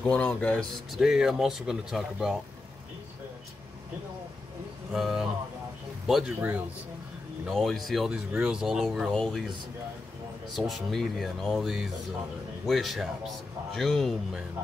What's going on, guys? Today I'm also going to talk about um, budget reels. You know, you see all these reels all over all these social media and all these uh, Wish apps, Joom, and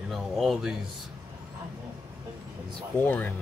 you know all these these foreign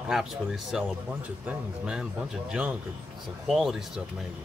apps where they sell a bunch of things, man, a bunch of junk or some quality stuff maybe.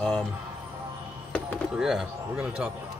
Um, so yeah, we're gonna talk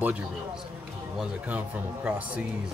budget reels, the ones that come from across seas,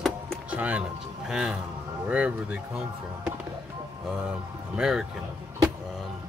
China, Japan, wherever they come from, um, American, um,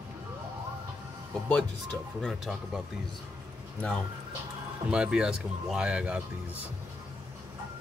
but budget stuff. We're gonna talk about these now. You might be asking why I got these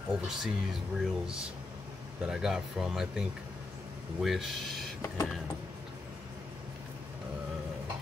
overseas reels that I got from I think Wish and uh,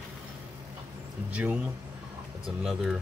Joom. That's another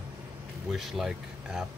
Wish-like app.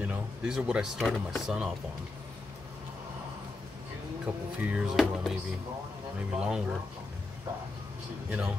You know, these are what I started my son off on. A couple few years ago, maybe, maybe longer. You know,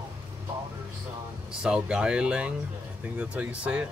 Lang. I think that's how you say it.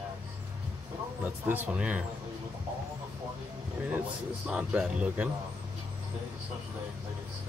That's this one here. I mean, it's it's not bad looking.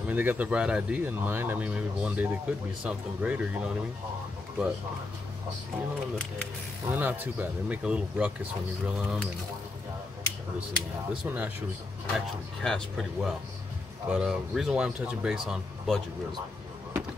I mean, they got the right idea in mind. I mean, maybe one day they could be something greater. You know what I mean? But you know, they're not too bad. They make a little ruckus when you reel them, and this one, actually actually casts pretty well. But uh, reason why I'm touching base on budget reels.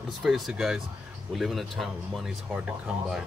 Let's face it, guys. We live in a time where money's hard to come by.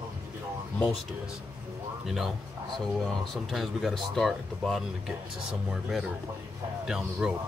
Most of us, you know. So uh, sometimes we got to start at the bottom to get to somewhere better down the road.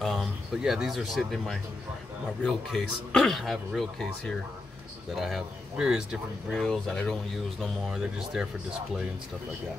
Um, but yeah, these are sitting in my my reel case. I have a real case here that I have various different reels that I don't use no more. They're just there for display and stuff like that.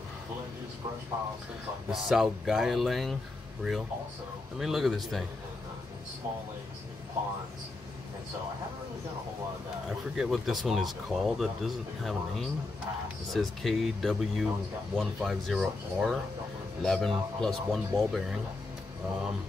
The Sao Lang reel. I mean, look at this thing. I forget what this one is called. It doesn't have a name. It says KW150R, 11 plus one ball bearing. Um,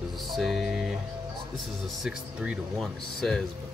does it say this is a 6-3 to 1 it says but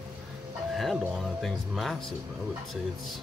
handle on the thing's massive I would say it's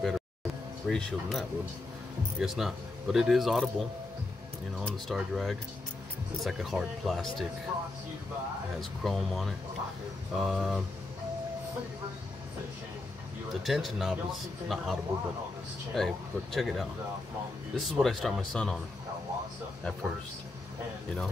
better ratio than that but I guess not. But it is audible you know on the star drag. It's like a hard plastic it has chrome on it. Uh, the tension knob is not audible but hey but check it out. This is what I start my son on at first you know,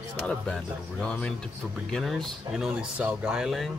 it's not a bad little reel. I mean, for beginners, you know, these Salgailang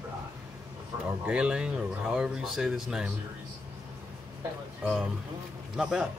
or Gailang or however you say this name, um, not bad.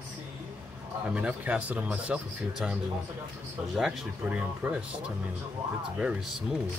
I mean, I've casted them myself a few times and I was actually pretty impressed. I mean, it's very smooth,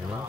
you know.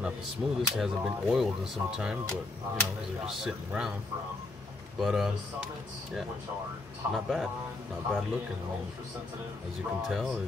Not the smoothest, hasn't been oiled in some time, but, you know, they're just sitting around. But, uh, yeah, not bad not bad looking. I mean, as you can tell,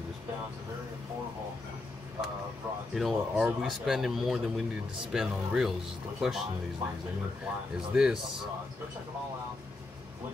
you know, are we spending more than we need to spend on reels? Is the question these days. I mean, is this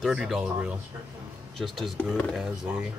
thirty dollar reel just as good as a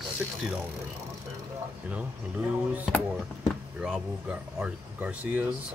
sixty dollar reel? You know, Lew's or your Abu Gar Garcia's.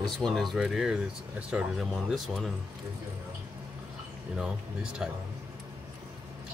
This one is right here. I started them on this one and you know, these type.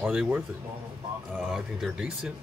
Are they worth it? Uh, I think they're decent.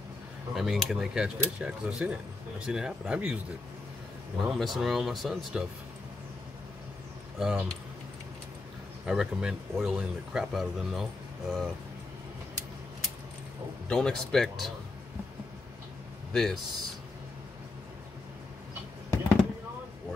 I mean, can they catch fish? Yeah, because I've seen it. I've seen it happen. I've used it. You know, messing around with my son's stuff. Um, I recommend oiling the crap out of them, though. Uh, don't expect this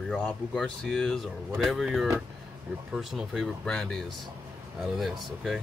or your Abu Garcia's or whatever your your personal favorite brand is out of this, okay?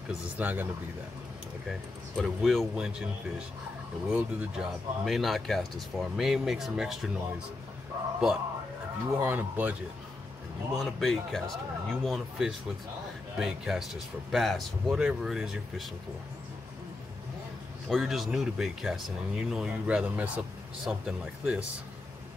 Because it's not going to be that, okay? But it will winch and fish. It will do the job. It may not cast as far. May make some extra noise. But if you are on a budget and you want a bait caster and you want to fish with bait casters for bass, whatever it is you're fishing for, or you're just new to bait casting and you know you'd rather mess up something like this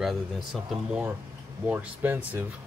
rather than something more more expensive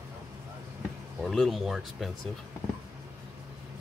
or a little more expensive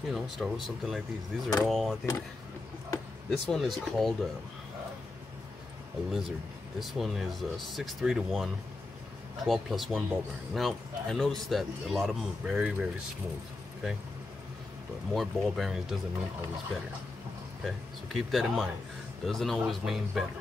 you know, start with something like these. These are all, I think, this one is called a, a lizard. This one is a 6 3 to 1 12 plus one ball bearing. Now, I noticed that a lot of them are very, very smooth. Okay, but more ball bearings doesn't mean always better. Okay, so keep that in mind. Doesn't always mean better.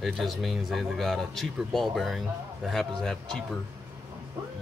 It just means they got a cheaper ball bearing that happens to have cheaper,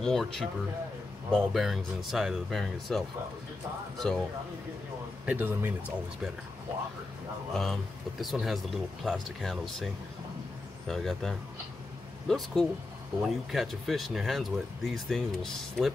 more cheaper ball bearings inside of the bearing itself. So it doesn't mean it's always better. Um, but this one has the little plastic handles, see? So I got that. Looks cool, but when you catch a fish and your hand's wet, these things will slip.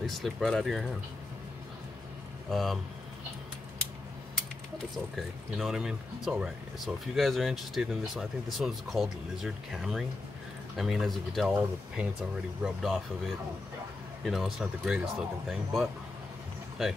They slip right out of your hand. Um, it's okay. You know what I mean? It's all right. So if you guys are interested in this one, I think this one's called Lizard Camry. I mean, as you can tell, all the paint's already rubbed off of it. And, you know, it's not the greatest looking thing, but hey,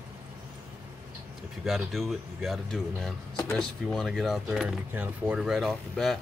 if you got to do it, you got to do it, man. Especially if you want to get out there and you can't afford it right off the bat.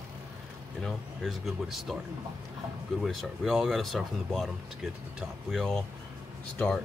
You know, here's a good way to start. Good way to start. We all got to start from the bottom to get to the top. We all start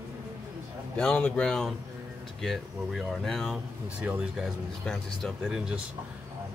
down on the ground to get where we are now. You see all these guys with this fancy stuff. They didn't just,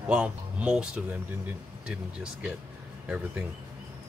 well, most of them didn't didn't just get everything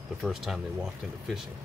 the first time they walked into fishing.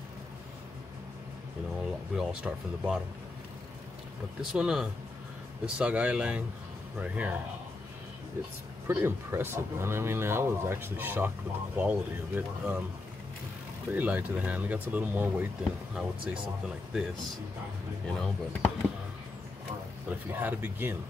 You know, we all start from the bottom. But this one, uh, this Sagalang right here, it's pretty impressive, man. I mean, I was actually shocked with the quality of it. Um, pretty light to the hand. It got a little more weight than I would say something like this, you know. But but if you had to begin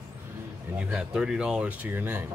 and you had thirty dollars to your name,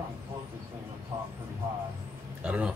I don't know.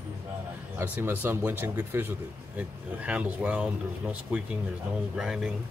I've seen my son winching good fish with it. It, it handles well. There's no squeaking. There's no grinding.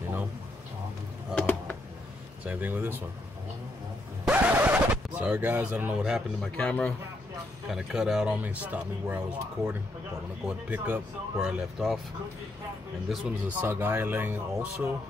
You know. Um, same thing with this one. Sorry guys, I don't know what happened to my camera. Kind of cut out on me, stopped me where I was recording. But I'm gonna go ahead and pick up where I left off. And this one's a Sagalang also.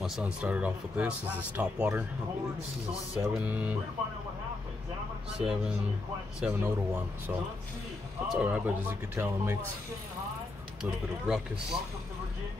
My son started off with this. This is top water. This is a seven, seven, seven oh to one. So it's all right, but as you can tell, it makes a little bit of ruckus.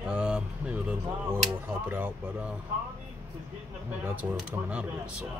Uh, maybe a little bit of oil would help it out, but uh, that's oil coming out of it. So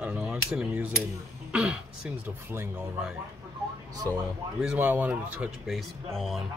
I don't know. I've seen him use it. seems to fling all right. So the reason why I wanted to touch base on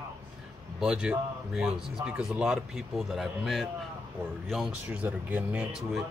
budget reels is because a lot of people that I've met or youngsters that are getting into it,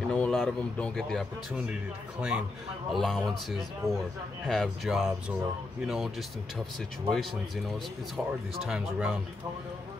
you know, a lot of them don't get the opportunity to claim allowances or have jobs or, you know, just in tough situations. You know, it's, it's hard these times around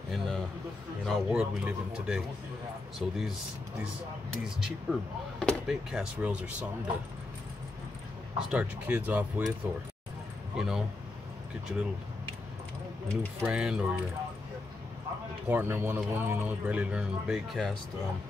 in uh, in our world we live in today. So these these these cheaper bait cast reels are something to start your kids off with, or you know, get your little new friend or your, partner, one of them, you know, barely learning the bait cast. Um,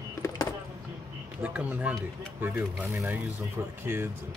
they come in handy. They do. I mean, I use them for the kids, and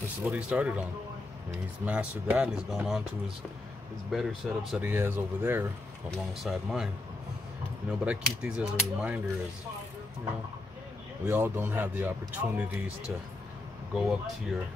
this is what he started on. And he's mastered that, and he's gone on to his his better setups that he has over there alongside mine. You know, but I keep these as a reminder as, you know, we all don't have the opportunities to go up to your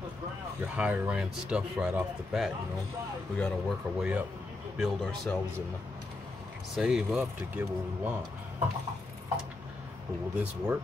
your higher end stuff right off the bat, you know. We gotta work our way up, build ourselves and save up to get what we want. But will this work?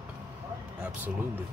Absolutely.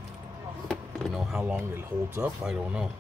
You know, how long it holds up, I don't know.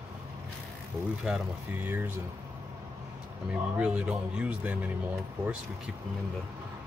But we've had them a few years and I mean, we really don't use them anymore, of course. We keep them in the,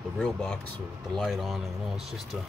the reel box with the light on and all. It's just a,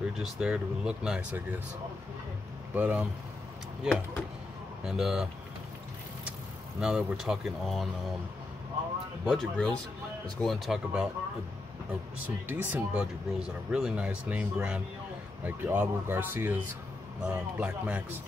they're just there to look nice, I guess. But, um, yeah. And, uh, now that we're talking on, um, budget grills, let's go and talk about a, a, some decent budget grills that are really nice name brand, like your Abu Garcia's uh, Black Max.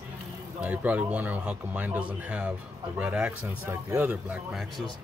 Now you're probably wondering how come mine doesn't have the red accents like the other Black Maxes.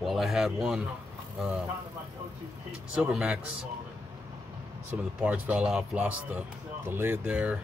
Well, I had one uh, Silver Max. Some of the parts fell off, lost the, the lid there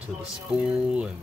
to the spool, and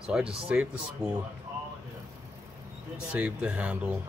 so I just saved the spool, saved the handle,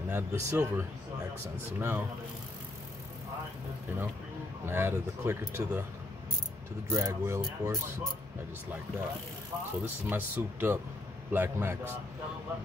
and add the silver accents. So now, you know, and I added the clicker to the to the drag wheel, of course. I just like that. So this is my souped up Black Max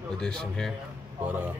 edition here. But uh,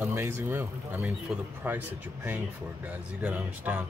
amazing reel. I mean, for the price that you're paying for it, guys, you gotta understand.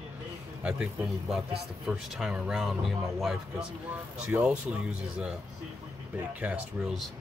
I think when we bought this the first time around, me and my wife, because she also uses uh, bait cast reels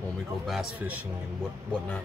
when we go bass fishing and what whatnot.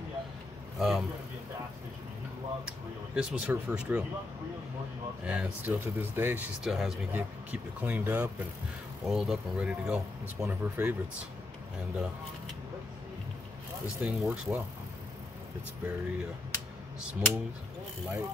Um, this was her first reel, and still to this day, she still has me get, keep it cleaned up and oiled up and ready to go. It's one of her favorites, and uh, this thing works well. It's very uh, smooth, light,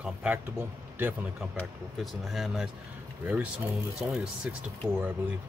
compactable, definitely compactable. Fits in the hand nice, very smooth. It's only a six to four, I believe,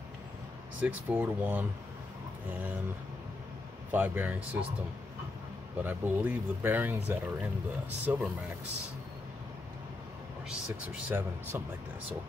six four to one, and five bearing system. But I believe the bearings that are in the Silver Max are six or seven, something like that. So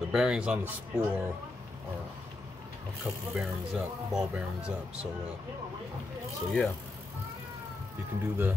the bearings on the Spore are a couple bearings up, ball bearings up. So, uh, so yeah, you can do the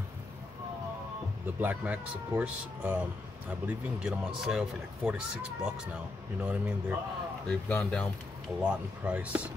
the Black Max, of course. Um, I believe you can get them on sale for like 46 bucks now. You know what I mean? They're they've gone down a lot in price.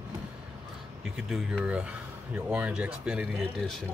You could do your uh, your orange Xfinity edition.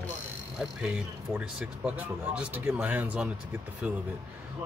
I paid 46 bucks for that just to get my hands on it to get the feel of it.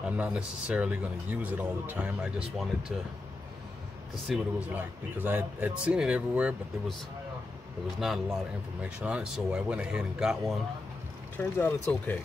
I'm not necessarily going to use it all the time. I just wanted to to see what it was like because I had, had seen it everywhere, but there was there was not a lot of information on it. So I went ahead and got one. Turns out it's okay.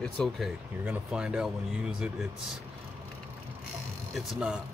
It's okay. You're gonna find out when you use it. It's it's not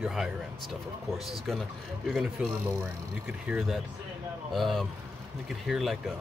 your higher end stuff. Of course, it's gonna you're gonna feel the lower end. You could hear that. Um, you could hear like a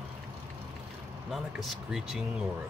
not like a screeching or a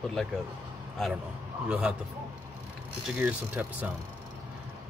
but like a I don't know. You'll have to put your gears some type of sound.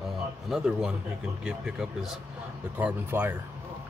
Uh, another one you can get pick up is the Carbon Fire.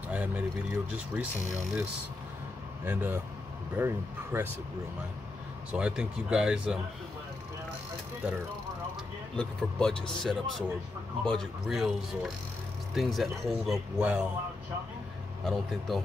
I had made a video just recently on this, and uh, very impressive reel, man. So I think you guys um, that are looking for budget setups or budget reels or things that hold up well, I don't think they'll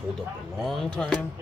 hold up a long time.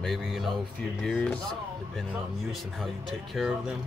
Maybe, you know, a few years, depending on use and how you take care of them.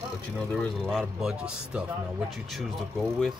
But, you know, there is a lot of budget stuff. Now, what you choose to go with,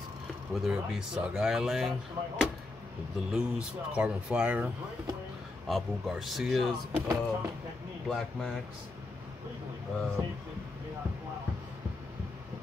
whether it be Sagaia Lang, the Lew's Carbon Fire, Abu Garcia's uh, Black Max. Um,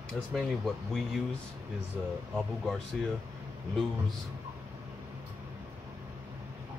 that's mainly what we use is uh, Abu Garcia, Lew's,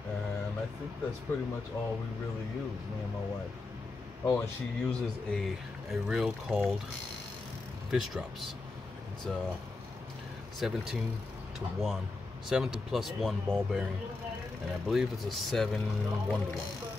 and I think that's pretty much all we really use, me and my wife. Oh, and she uses a a reel called Fish Drops. It's a uh, 17 to 1, 17 plus 1 ball bearing and I believe it's a seven one to one.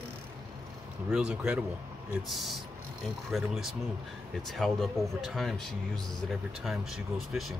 The reel's incredible. It's incredibly smooth. It's held up over time. She uses it every time she goes fishing.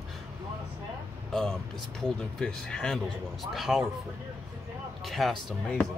Um, it's pulled in fish, handles well, it's powerful, cast amazing.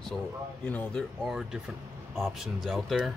So you know there are different options out there.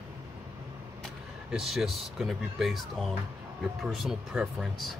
It's just going to be based on your personal preference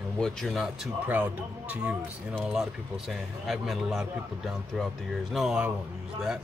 and what you're not too proud to, to use. You know, a lot of people saying, I've met a lot of people down throughout the years, no, I won't use that.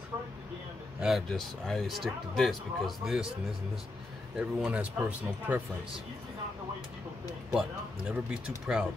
I just, I stick to this because this and this and this. Everyone has personal preference. But never be too proud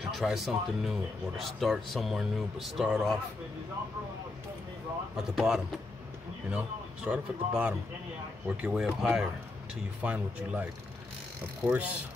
to try something new or to start somewhere new, but start off at the bottom. You know, start off at the bottom, work your way up higher until you find what you like. Of course,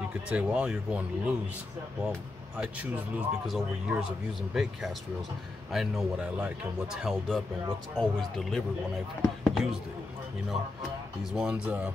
you could say, well, you're going to Lew's. Well, I choose Lew's because over years of using bait cast reels, I know what I like and what's held up and what's always delivered when I've used it. You know, these ones, uh,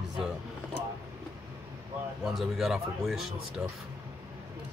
these uh, ones that we got off of Wish and stuff.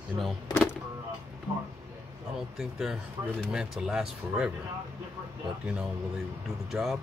You know, I don't think they're really meant to last forever. But you know, will they do the job?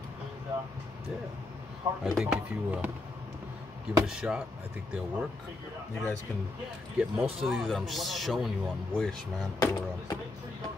Yeah. I think if you uh, give it a shot. I think they'll work. You guys can get most of these that I'm showing you on Wish, man. Or um,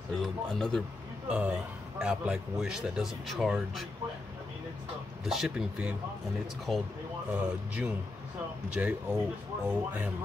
there's a, another uh, app like Wish that doesn't charge the shipping fee, and it's called uh, Joom, J O O M,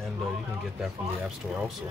and uh, you can get that from the App Store also.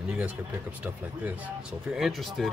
And you guys can pick up stuff like this. So if you're interested,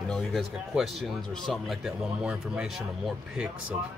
you know, you guys got questions or something like that, want more information or more pics of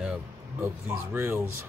uh, of these reels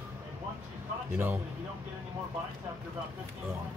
you know. Um,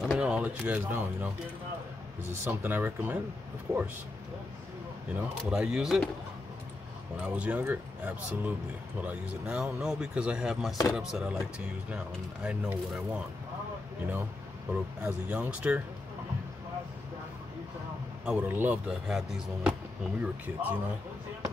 let me know. I'll let you guys know. You know, is this something I recommend? Of course. You know, would I use it? When I was younger, absolutely. Would I use it now? No, because I have my setups that I like to use now, and I know what I want. You know, but as a youngster, I would have loved to have had these when when we were kids. You know,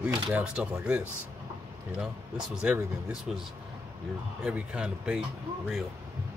we used to have stuff like this. You know, this was everything. This was every kind of bait reel.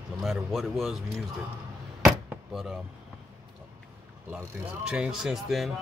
No matter what it was, we used it. But um, a lot of things have changed since then.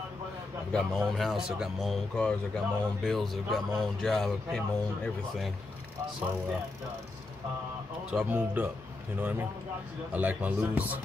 I've got my own house, I've got my own cars, I've got my own bills, I've got my own job, I pay my own everything. So, uh, so I've moved up. You know what I mean? I like my Lew's,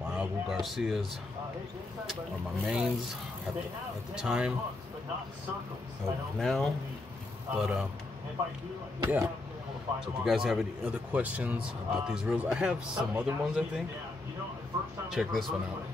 my Abu Garcias, or my mains at the, at the time of now. But uh, yeah. So if you guys have any other questions about these reels, I have some other ones I think. Check this one out.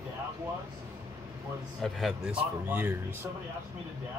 I've had this for years.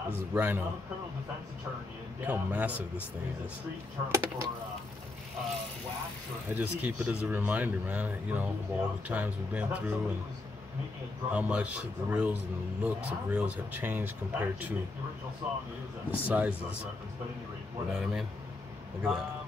This is Rhino. Look how massive this thing is. I just keep it as a reminder, man, you know, of all the times we've been through and how much the reels and the looks of reels have changed compared to the sizes. You know what I mean? Look at that.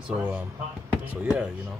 So, um, so yeah, you know,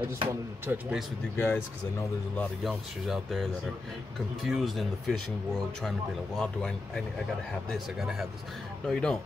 I just wanted to touch base with you guys because I know there's a lot of youngsters out there that are confused in the fishing world, trying to be like, well, do I, I, I gotta have this, I gotta have this. No, you don't.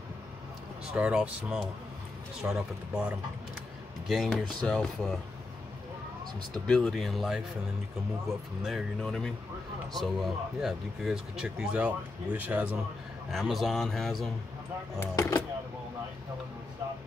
Start off small. Start off at the bottom. Gain yourself uh, some stability in life, and then you can move up from there. You know what I mean? So uh, yeah, you guys can check these out. Wish has them. Amazon has them. Um,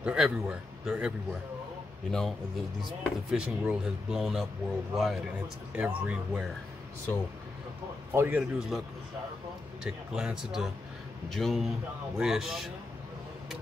they're everywhere. They're everywhere. You know, the, these, the fishing world has blown up worldwide, and it's everywhere. So all you got to do is look, take a glance at the Joom, Wish.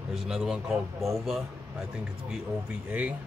There's another one called Bova. I think it's B O V A.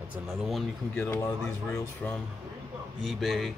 That's another one you can get a lot of these reels from. eBay,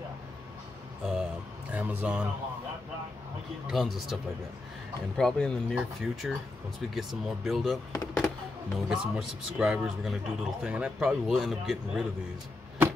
uh, Amazon, tons of stuff like that. And probably in the near future, once we get some more build up, you know, we get some more subscribers, we're gonna do a little thing, and I probably will end up getting rid of these,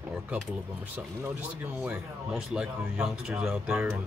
or a couple of them or something, you know, just to give them away. Most likely the youngsters out there, and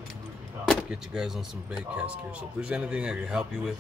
get you guys on some bait cast gear. So if there's anything I can help you with,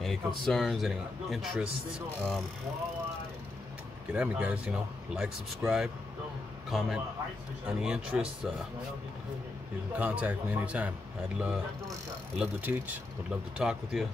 any concerns, any interests, um, get at me, guys. You know, like, subscribe, comment, any interests. Uh, you can contact me anytime. I'd love, I'd love to teach. Would love to talk with you.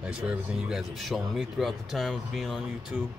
Thanks for everything you guys have shown me throughout the time of being on YouTube.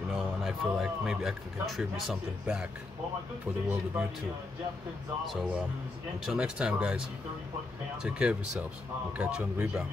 You know, and I feel like maybe I can contribute something back for the world of YouTube. So um, until next time, guys, take care of yourselves. We'll catch you on the rebound.